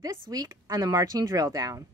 This week on the Marching Drill Down,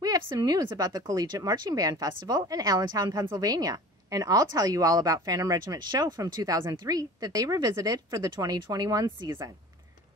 we have some news about the Collegiate Marching Band Festival in Allentown, Pennsylvania. And I'll tell you all about Phantom Regiment's show from 2003 that they revisited for the 2021 season.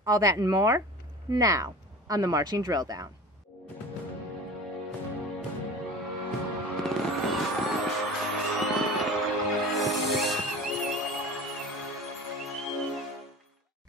All that and more now on the Marching Drill Down.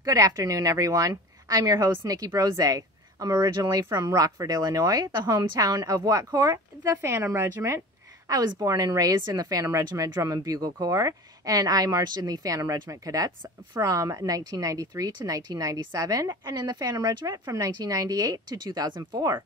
Good afternoon, everyone. I'm your host, Nikki Brose. I'm originally from Rockford, Illinois, the hometown of what corps? The Phantom Regiment. I was born and raised in the Phantom Regiment Drum and Bugle Corps, and I marched in the Phantom Regiment Cadets from 1993 to 1997, and in the Phantom Regiment from 1998 to 2004.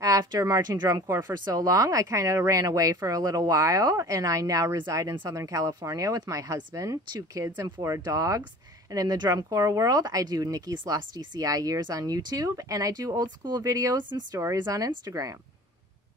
After marching drum corps for so long, I kind of ran away for a little while, and I now reside in Southern California with my husband, two kids, and four dogs. And in the drum corps world, I do Nikki's Lost DCI Years on YouTube, and I do old school videos and stories on Instagram.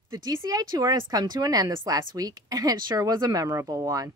The DCI tour has come to an end this last week, and it sure was a memorable one.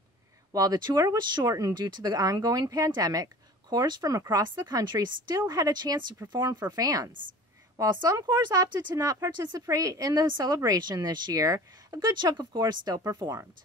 While the tour was shortened due to the ongoing pandemic, corps from across the country still had a chance to perform for fans. While some corps opted to not participate in the celebration this year, a good chunk of corps still performed.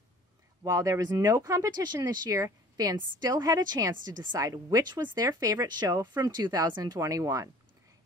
While there was no competition this year, fans still had a chance to decide which was their favorite show from 2021.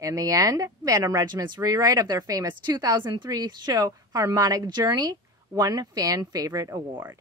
In the end, Phantom Regiment's rewrite of their famous 2003 show Harmonic Journey won Fan Favorite Award.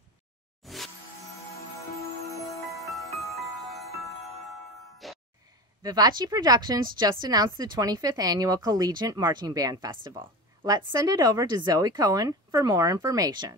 Vivace Productions just announced the 25th annual Collegiate Marching Band Festival. Let's send it over to Zoe Cohen for more information.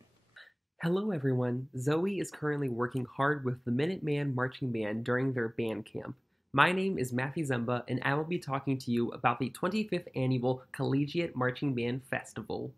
Hello, everyone. Zoe is currently working hard with the Minuteman Marching Band during their band camp. My name is Matthew Zemba, and I will be talking to you about the 25th Annual Collegiate Marching Band Festival.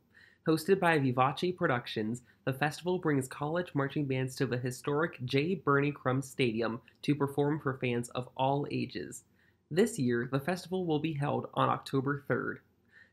Hosted by Vivace Productions, the festival brings college marching bands to the historic J. Birney Crum Stadium to perform for fans of all ages. This year, the festival will be held on October 3rd.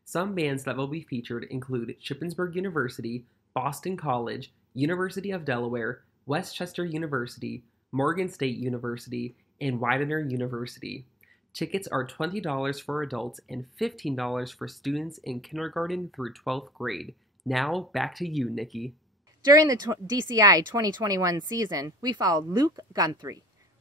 Some bands that will be featured include Shippensburg University, Boston College, University of Delaware, West Chester University, Morgan State University, and Widener University. Tickets are $20 for adults and $15 for students in kindergarten through 12th grade. Now, back to you, Nikki. During the DCI 2021 season, we followed Luke Guthrie,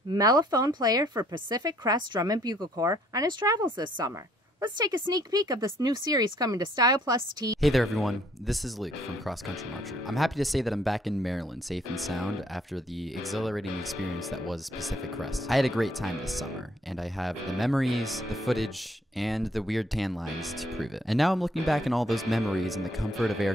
mellophone player for Pacific Crest Drum and Bugle Corps, on his travels this summer. Let's take a sneak peek of this new series coming to Style Plus T. Hey there, everyone. This is Luke from Cross Country Marcher. I'm happy to say that I'm back in Maryland, safe and sound, after the exhilarating experience that was Pacific Crest. I had a great time this summer, and I have the memories, the footage, and the weird tan lines to prove it. And now I'm looking back on all those memories and the comfort of air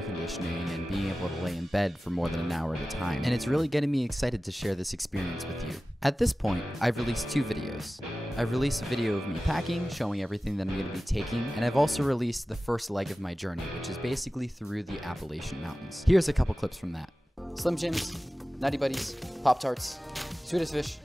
conditioning and being able to lay in bed for more than an hour at a time. And it's really getting me excited to share this experience with you. At this point, I've released two videos. I've released a video of me packing, showing everything that I'm going to be taking, and I've also released the first leg of my journey, which is basically through the Appalachian Mountains. Here's a couple clips from that. Slim Jims, Nutty Buddies, Pop Tarts, Swedish Fish,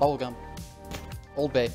Bubblegum, Old Bay,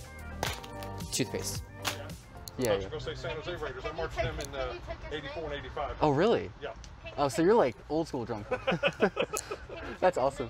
toothpaste. Yeah, I was going to say San Jose Raiders. I marched them in uh, 84 and 85. Oh, really? Yeah. Oh, so you're like old school drum corps. That's awesome.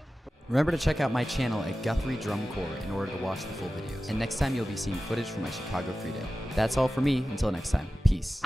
Remember to check out my channel at Guthrie Drum Corps in order to watch the full videos. And next time you'll be seeing footage from my Chicago Free Day. That's all for me. Until next time. Peace.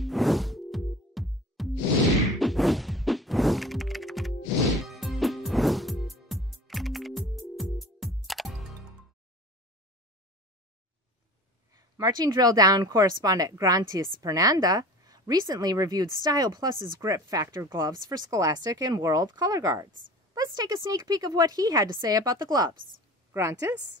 Marching Drill Down correspondent Grantis Pernanda recently reviewed Style Plus's Grip Factor gloves for Scholastic and World Color Guards. Let's take a sneak peek of what he had to say about the gloves. Grantis?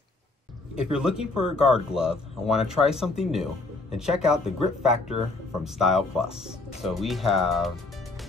If you're looking for a guard glove and want to try something new, then check out the Grip Factor from Style Plus. So we have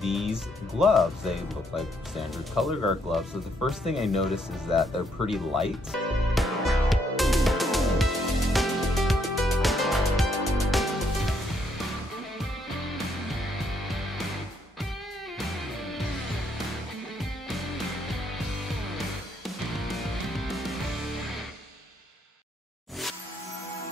these gloves. They look like standard color guard gloves. So the first thing I notice is that they're pretty light.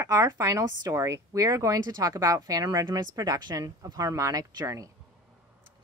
For our final story, we are going to talk about Phantom Regiment's production of Harmonic Journey.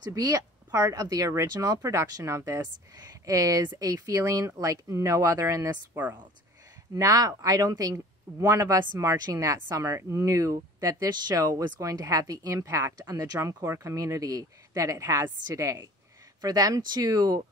To be part of the original production of this is a feeling like no other in this world. Now, I don't think one of us marching that summer knew that this show was going to have the impact on the drum corps community that it has today. For them to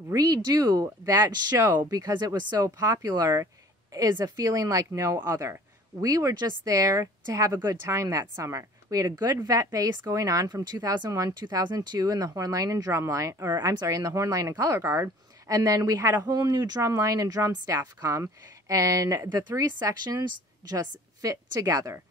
redo that show because it was so popular is a feeling like no other. We were just there to have a good time that summer. We had a good vet base going on from 2001, 2002 in the horn line and drum line, or I'm sorry, in the horn line and color guard. And then we had a whole new drum line and drum staff come, and the three sections just fit together.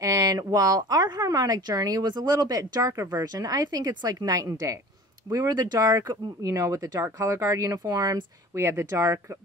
And while our harmonic journey was a little bit darker version, I think it's like night and day. We were the dark, you know, with the dark color guard uniforms. We had the dark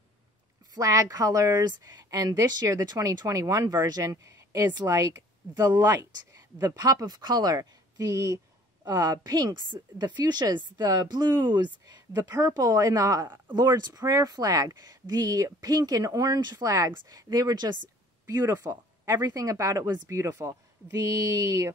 flag colors. And this year, the 2021 version is like the light, the pop of color, the uh, pinks, the fuchsias, the blues, the purple in the Lord's Prayer flag, the pink and orange flags. They were just beautiful. Everything about it was beautiful. The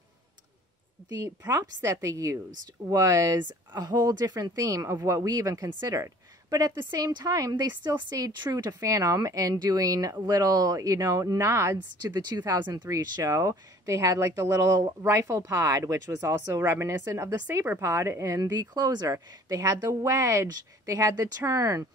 the props that they used was a whole different theme of what we even considered. But at the same time, they still stayed true to Phantom and doing little, you know, nods to the 2003 show. They had like the little rifle pod, which was also reminiscent of the saber pod in the closer. They had the wedge. They had the turn.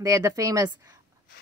They had the famous,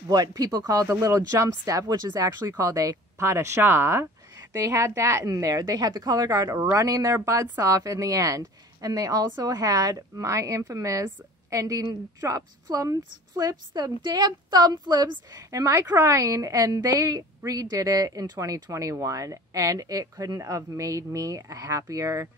what people call the little jump step, which is actually called a pas de chat. They had that in there. They had the color guard running their butts off in the end. And they also had my infamous ending drops, flums, flips, them damn thumb flips. Am I crying? And they redid it in 2021. And it couldn't have made me a happier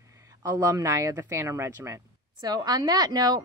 alumni of the Phantom Regiment. So on that note,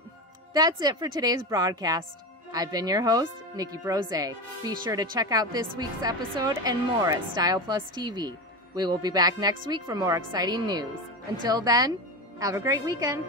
that's it for today's broadcast. I've been your host, Nikki Brose. Be sure to check out this week's episode and more at Style Plus TV. We will be back next week for more exciting news. Until then, have a great weekend.